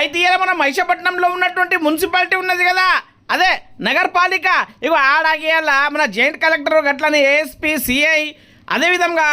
అయితే ఇలా మన మహిషపట్నంలో ఉన్నటువంటి మున్సిపాలిటీ ఉన్నది కదా. అదే నగరపాలిక. ఇగో ఆడాగియాల మన జాయింట్ కలెక్టర్ గట్లని ఏఎస్పీ సిఐ అదేవిధంగా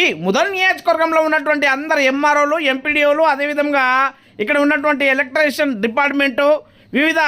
ఈ ముదల్ నియోజకవర్గంలో ఉన్నటువంటి అందరు ఎంఆర్ఓలు ఎంపీడీఓలు అదేవిధంగా ఇక్కడ ఉన్నటువంటి ఎలక్ట్రీషియన్ డిపార్ట్మెంటు వివిధ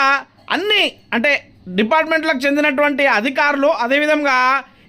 అన్ని అంటే డిపార్ట్మెంట్లకు చెందినటువంటి అధికారులు అదేవిధంగా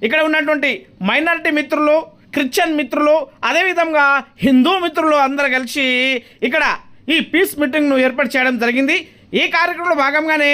ఇక్కడ ఉన్నటువంటి మైనారిటీ మిత్రులు క్రిస్టియన్ మిత్రులు అదేవిధంగా హిందూ మిత్రులు అందరు కలిసి ఇక్కడ ఈ పీస్ మీటింగ్ను ఏర్పాటు చేయడం జరిగింది. ఈ కార్యక్రమంలో భాగంగానే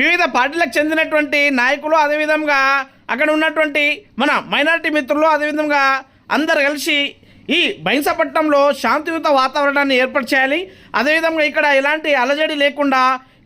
వివిధ పార్టీలకు చెందినటువంటి నాయకులు అదేవిధంగా అక్కడ ఉన్నటువంటి మన మైనారిటీ మిత్రులు అదేవిధంగా అందరు కలిసి ఈ బహింసపట్నంలో శాంతియుత వాతావరణాన్ని ఏర్పాటు చేయాలి. అదేవిధంగా ఇక్కడ ఎలాంటి అలజడి లేకుండా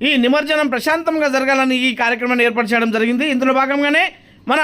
ఈ నిమజ్జనం ప్రశాంతంగా జరగాలని ఈ కార్యక్రమాన్ని ఏర్పాటు చేయడం జరిగింది. ఇందులో భాగంగానే మన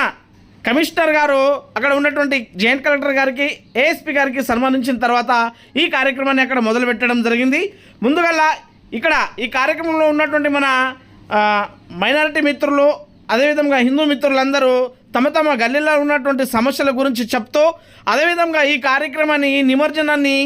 కమిషనర్ గారు అక్కడ ఉన్నటువంటి జాయింట్ కలెక్టర్ గారికి ఏఎస్పీ గారికి సన్మానించిన తర్వాత ఈ కార్యక్రమాన్ని అక్కడ మొదలు పెట్టడం జరిగింది. ముందుగల్లా ఇక్కడ ఈ కార్యక్రమంలో ఉన్నటువంటి మన మైనారిటీ మిత్రులు అదేవిధంగా హిందూ మిత్రులందరూ తమ తమ గల్లీలో ఉన్నటువంటి సమస్యల గురించి చెప్తూ అదేవిధంగా ఈ కార్యక్రమాన్ని ఈ నిమజ్జనాన్ని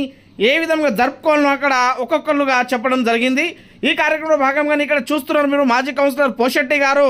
ఏ విధంగా జరుపుకోవాలో అక్కడ ఒక్కొక్కరుగా చెప్పడం జరిగింది. ఈ కార్యక్రమంలో భాగంగానే ఇక్కడ చూస్తున్నారు మీరు మాజీ కౌన్సిలర్ పోషెట్టి గారు.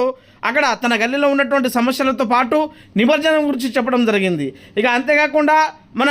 అక్కడ తన గల్లీలో ఉన్నటువంటి సమస్యలతో పాటు నిమజ్జనం గురించి చెప్పడం జరిగింది. ఇక అంతేకాకుండా మన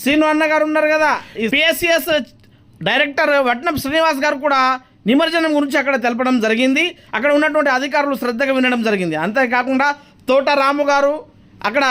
శ్రీను అన్న గారు ఉన్నారు కదా ఈ పిఎస్సిఎస్ డైరెక్టర్ వట్నం శ్రీనివాస్ గారు కూడా నిమజ్జనం గురించి అక్కడ తెలపడం జరిగింది. అక్కడ ఉన్నటువంటి అధికారులు శ్రద్ధగా వినడం జరిగింది. అంతేకాకుండా తోట రాము గారు అక్కడ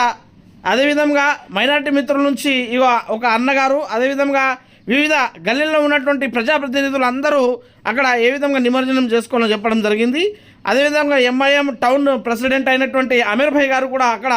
అదేవిధంగా మైనారిటీ మిత్రుల నుంచి ఇక ఒక అన్నగారు అదేవిధంగా వివిధ గల్లీల్లో ఉన్నటువంటి ప్రజాప్రతినిధులు అందరూ అక్కడ ఏ విధంగా నిమజ్జనం చేసుకోవాలని చెప్పడం జరిగింది. అదేవిధంగా ఎంఐఎం టౌన్ ప్రెసిడెంట్ అయినటువంటి అమీర్ భాయ్ గారు కూడా అక్కడ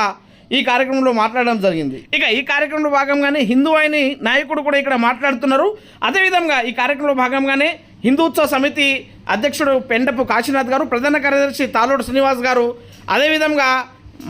ఈ కార్యక్రమంలో మాట్లాడడం జరిగింది. ఇక ఈ కార్యక్రమంలో భాగంగానే హిందూ అయిన నాయకుడు కూడా ఇక్కడ మాట్లాడుతున్నారు. అదేవిధంగా ఈ కార్యక్రమంలో భాగంగానే హిందూత్సవ సమితి అధ్యక్షుడు పెండపు కాశీనాథ్ గారు ప్రధాన కార్యదర్శి తాలోడు శ్రీనివాస్ గారు అదేవిధంగా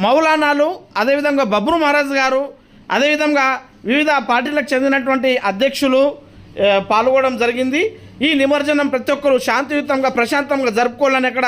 మౌలానాలు అదేవిధంగా బబ్రు మహారాజ్ గారు అదేవిధంగా వివిధ పార్టీలకు చెందినటువంటి అధ్యక్షులు పాల్గొనడం జరిగింది. ఈ నిమజ్జనం ప్రతి ఒక్కరు శాంతియుతంగా ప్రశాంతంగా జరుపుకోవాలని అక్కడ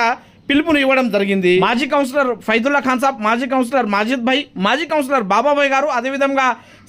పిలుపుని ఇవ్వడం జరిగింది. మాజీ కౌన్సిలర్ ఫైదుల్లా ఖాన్సాబ్ మాజీ కౌన్సిలర్ మాజిద్ భాయ్ మాజీ కౌన్సిలర్ బాబాబాయ్ గారు అదేవిధంగా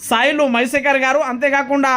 సాయిలు మైశేఖర్ గారు అంతేకాకుండా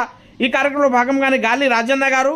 ఈ కార్యక్రమంలో భాగంగానే గాలి రాజన్న గారు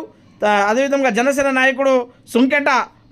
అదేవిధంగా జనసేన నాయకుడు సుంకెట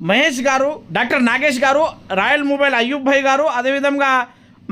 మహేష్ గారు డాక్టర్ నాగేష్ గారు రాయల్ మొబైల్ అయ్యూబ్ భాయ్ గారు అదేవిధంగా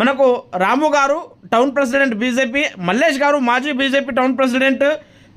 మనకు రాము గారు టౌన్ ప్రెసిడెంట్ బీజేపీ మల్లేష్ గారు మాజీ బీజేపీ టౌన్ ప్రెసిడెంట్.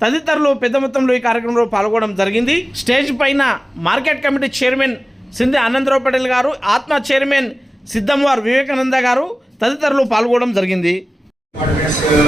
తదితరులు పెద్ద మొత్తంలో ఈ కార్యక్రమంలో పాల్గొనడం జరిగింది. స్టేజ్ పైన market committee chairman Sindhi Anandarao Patel గారు ఆత్మ చైర్మన్ సిద్ధంవార్ వివేకానంద గారు తదితరులు పాల్గొనడం జరిగింది. Uh,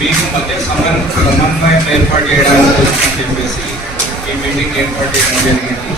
మీకు మధ్య సమన్వయం ఏర్పాటు చేయడానికి చెప్పేసి ఈ మీటింగ్ ఏర్పాటు చేయడం జరిగింది.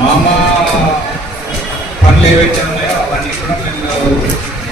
మా పనులు ఏవైతే ఉన్నాయో అవన్నీ కూడా మేము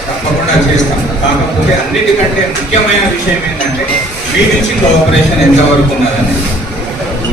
తప్పకుండా చేస్తాం. కాకపోతే అన్నిటికంటే ముఖ్యమైన విషయం ఏంటంటే మీ నుంచి కోఆపరేషన్ ఎంతవరకు ఉన్నదని.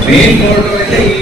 మెయిన్ మోటివ్ అయితే ఈ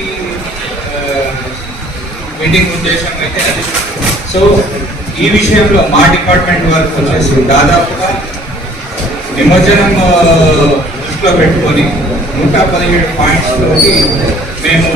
మీటింగ్ ఉద్దేశం అయితే అది. సో ఈ విషయంలో మా డిపార్ట్మెంట్ వరకు వచ్చేసి దాదాపుగా నిమజ్జనం దృష్టిలో పెట్టుకొని నూట పదిహేడు పాయింట్స్లోకి మేము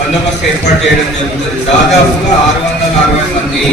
బందోబస్తు ఏర్పాటు చేయడం జరుగుతుంది దాదాపుగా ఆరు వందల అరవై మంది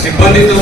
సిబ్బందితో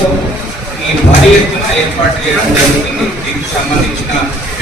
ఈ భారీ ఎత్తున ఏర్పాటు చేయడం జరుగుతుంది. దీనికి సంబంధించిన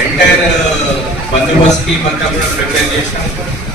ఎంటైర్ uh, బందోబస్తుకి మధ్య కూడా ప్రిపేర్ చేసినాం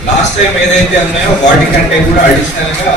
లాస్ట్ టైం ఏదైతే ఉన్నాయో వాటికంటే కూడా అడిషనల్గా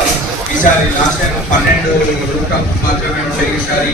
ఈసారి లాస్ట్ టైం పన్నెండు రూట్ మాత్రమే ఉంటాయి ఈసారి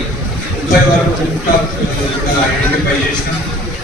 ముప్పై వరకు రూట్ టాప్ కూడా ఐడెంటిఫై చేసినాం.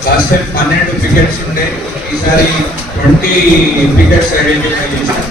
లాస్ట్ టైం పన్నెండు పికెట్స్ ఉండే ఈసారి ట్వంటీ పికెట్స్ ఐడెంటిఫై చేశాం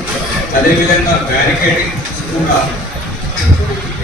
అదేవిధంగా బ్యారికేడింగ్స్ కూడా.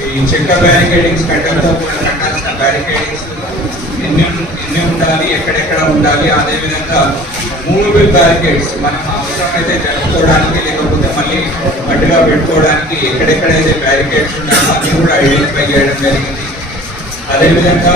ఈ చెక్క బ్యారికేడింగ్స్ కట్టడంతో కూడా కట్టాల్సిన బ్యారికేడింగ్స్ ఎన్ని ఎన్ని ఉండాలి ఎక్కడెక్కడ ఉండాలి అదేవిధంగా మూవబుల్ బ్యారికేడ్స్ మనం అవసరమైతే జరుపుకోవడానికి లేకపోతే మళ్ళీ మట్టిగా పెట్టుకోవడానికి ఎక్కడెక్కడైతే బ్యారికేడ్స్ ఉన్నాయో అవి కూడా ఐడెంటిఫై చేయడం జరిగింది. అదేవిధంగా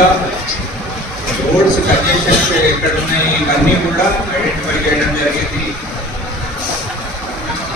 రోడ్స్ కంజెషన్స్ ఎక్కడ ఉన్నాయి ఇవన్నీ కూడా ఐడెంటిఫై చేయడం జరిగింది.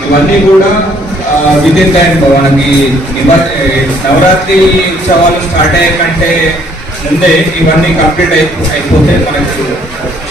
ఇవన్నీ కూడా విత్ ఇన్ టైం మనకి నవరాత్రి ఉత్సవాలు స్టార్ట్ అయ్యే కంటే ముందే ఇవన్నీ కంప్లీట్ అయి అయిపోతే మనకు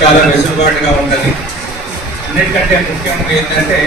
చాలా వెసులుబాటుగా ఉంటుంది. అన్నిటికంటే ముఖ్యంగా ఏంటంటే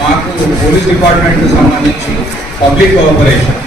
మాకు పోలీస్ డిపార్ట్మెంట్కి సంబంధించి పబ్లిక్ కోఆపరేషన్.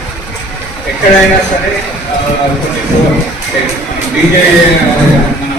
ఎక్కడైనా సరే కొన్ని డీజే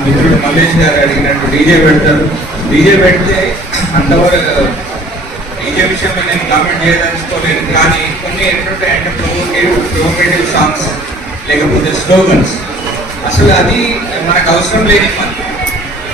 మిత్రుడు మల్లేష్ గారు అడిగినట్టు డీజే పెడతారు. డీజే పెడితే అంతవరకు డీజే విషయంలో నేను కామెంట్ చేయదలుచుకోలేదు. కానీ కొన్ని ఏంటంటే అంటే ప్రొవోకేటివ్ ప్రొవోకేటివ్ సాంగ్స్ లేకపోతే స్లోగన్స్ అసలు అది మనకు అవసరం లేని పని.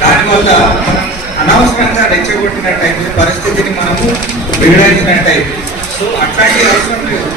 దానివల్ల మనం అనవసరంగా రెచ్చగొట్టినట్టయితే పరిస్థితిని మనము బిగడించినట్టయితే సో అట్లాంటి అవసరం లేదు.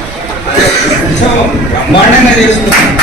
ఉత్సవం బ్రహ్మాండంగా చేసుకున్నాం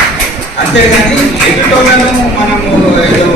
అంతేగాని ఎదుటోళ్ళను మనము ఏదో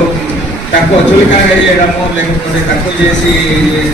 తక్కువ చులకనగా చేయడము లేకపోతే తక్కువ చేసి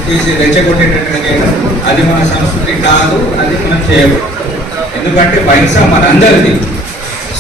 తీసి రెచ్చగొట్టేటట్టుగా చేయడం అది మన సంస్కృతి కాదు అది మనం చేయకూడదు. ఎందుకంటే పైసా మనందరిది.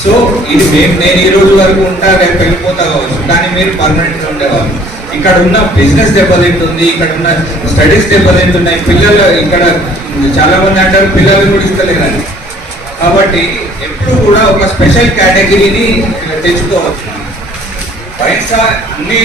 సో ఇది మేము నేను ఈ రోజు వరకు ఉంటా రేపు వెళ్ళిపోతా కావచ్చు. కానీ మీరు పర్మనెంట్గా ఉండేవాళ్ళు. ఇక్కడ ఉన్న బిజినెస్ దెబ్బతింటుంది ఇక్కడ ఉన్న స్టడీస్ దెబ్బతింటున్నాయి. పిల్లలు ఇక్కడ చాలా మంది అంటారు పిల్లలు కూడా ఇస్తలేరని. కాబట్టి ఎప్పుడు కూడా ఒక స్పెషల్ కేటగిరీని తెచ్చుకోవచ్చు. బయట అన్ని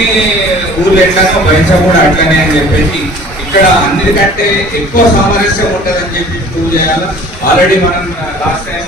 ఊర్లు ఎట్లానో బయట కూడా అట్లనే అని చెప్పేసి ఇక్కడ అన్నిటికంటే ఎక్కువ సామరస్యం ఉంటుందని చెప్పి ప్రూవ్ చేయాలి? ఆల్రెడీ మనం లాస్ట్ టైం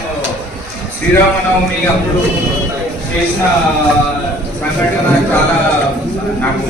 శ్రీరామనవమి అప్పుడు చేసిన సంఘటన చాలా నాకు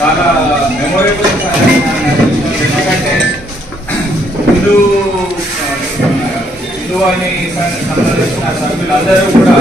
చాలా మెమొరబుల్ ఎందుకంటే హిందూ హిందూ అని సంబంధించిన సభ్యులందరూ కూడా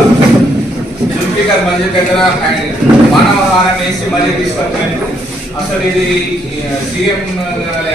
జుల్ఫికర్ మస్జిద్ దగ్గర మానవహారం వేసి మళ్ళీ తీసుకొచ్చాను అసలు ఇది సీఎం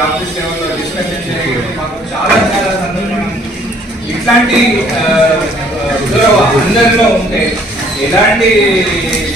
ఆఫీస్ లెవెల్లో డిస్కషన్ జరిగింది మాకు చాలా చాలా సంతోషం. ఇట్లాంటి ఆ, అందరిలో ఉంటే ఎలాంటి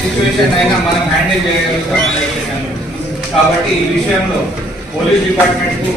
సిచ్యువేషన్ అయినా మనం హ్యాండిల్ చేయగలుగుతామని కాబట్టి ఈ విషయంలో పోలీస్ డిపార్ట్మెంట్కు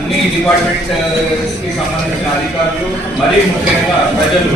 అన్ని డిపార్ట్మెంట్స్కి సంబంధించిన అధికారులు మరీ ముఖ్యంగా ప్రజలు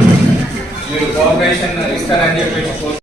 మీరు కోఆపరేషన్ ఇస్తారని చెప్పేసి